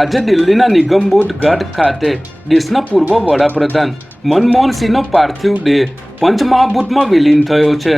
આજે દિલ્હીના નિગમબોધ ઘાટ ખાતે દેશના પૂર્વ વડાપ્રધાન મનમોહનસિંહનો પાર્થિવ દેહ પંચમહાભૂતમાં વિલીન થયો છે.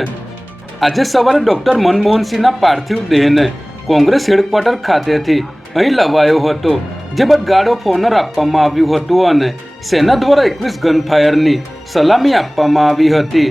આજે સવારે ડૉક્ટર મનમોહનસિંહના પાર્થિવ દેહને કોંગ્રેસ હેડક્વાર્ટર ખાતેથી અહીં લવાયો હતો, જે બાદ ગાર્ડ ઓફ ઓનર આપવામાં આવ્યું હતું અને સેના દ્વારા એકવીસ ગનફાયરની સલામી આપવામાં આવી હતી,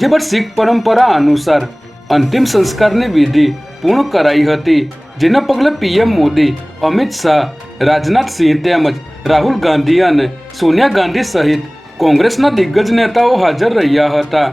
જે બાદ શીખ પરંપરા અનુસાર અંતિમ સંસ્કારની વિધિ પૂર્ણ કરાઈ હતી, જેના પગલે પીએમ મોદી, અમિત શાહ રાજનાથસિંહ તેમજ રાહુલ ગાંધી અને સોનિયા ગાંધી સહિત કોંગ્રેસના દિગ્ગજ નેતાઓ હાજર રહ્યા હતા.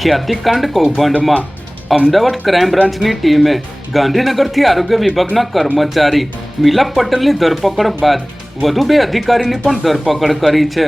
ખ્યાતિકાંડ કૌભાંડમાં અમદાવાદ ક્રાઇમ બ્રાન્ચની ટીમે ગાંધીનગરથી આરોગ્ય વિભાગના કર્મચારી મિલાપ પટેલની ધરપકડ બાદ વધુ બે અધિકારીની પણ ધરપકડ કરી છે.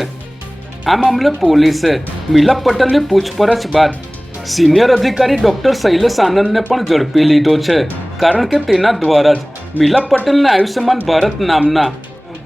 આ મામલે પોલીસે મિલાપ પટેલની પૂછપરછ બાદ સિનિયર અધિકારી ડોક્ટર શૈલેષ આનંદને પણ ઝડપી લીધો છે, કારણ કે તેના દ્વારા જ મિલા પટેલને આયુષ્યમાન ભારત નામના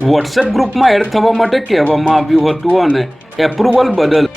વોટ્સએપ ગ્રુપમાં એડ થવા માટે કહેવામાં આવ્યું હતું અને એપ્રુવલ બદલ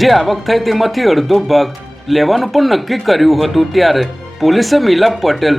જે આવક થાય તેમાંથી અડધો ભાગ લેવાનું પણ નક્કી કર્યું હતું. ત્યારે પોલીસે મિલા પટેલ,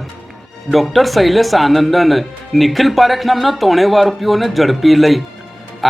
ડોક્ટર શૈલેષ આનંદ અને નિખિલ પારેખ નામના ત્રણેય આરોપીઓને ઝડપી લઈ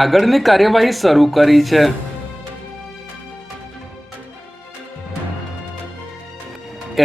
આગળની કાર્યવાહી શરૂ કરી છે.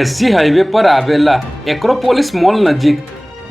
એસજી હાઈવે પર આવેલા એક્રોપોલિસ મોલ નજીક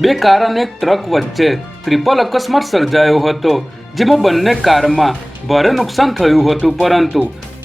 બે કાર અને એક ટ્રક વચ્ચે ટ્રિપલ અકસ્માત સર્જાયો હતો, જેમાં બંને કારમાં ભારે નુકસાન થયું હતું, પરંતુ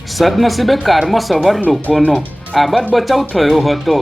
સદનસીબે કારમાં સવાર લોકોનો આબાદ બચાવ થયો હતો.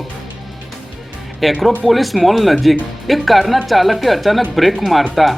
એક્રોપોલિસ મોલ નજીક એક કારના ચાલકે અચાનક બ્રેક મારતા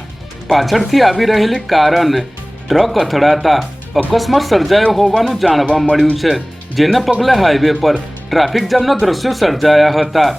પાછળથી આવી રહેલી કાર અને ટ્રક અથડાતા અકસ્માત સર્જાયો હોવાનું જાણવા મળ્યું છે, જેને પગલે હાઈવે પર ટ્રાફિક જામના દ્રશ્યો સર્જાયા હતા.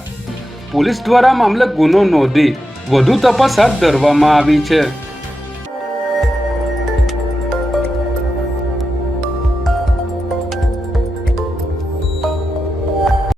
પોલીસ દ્વારા મામલે ગુનો નોંધી વધુ તપાસ હાથ ધરવામાં આવી છે.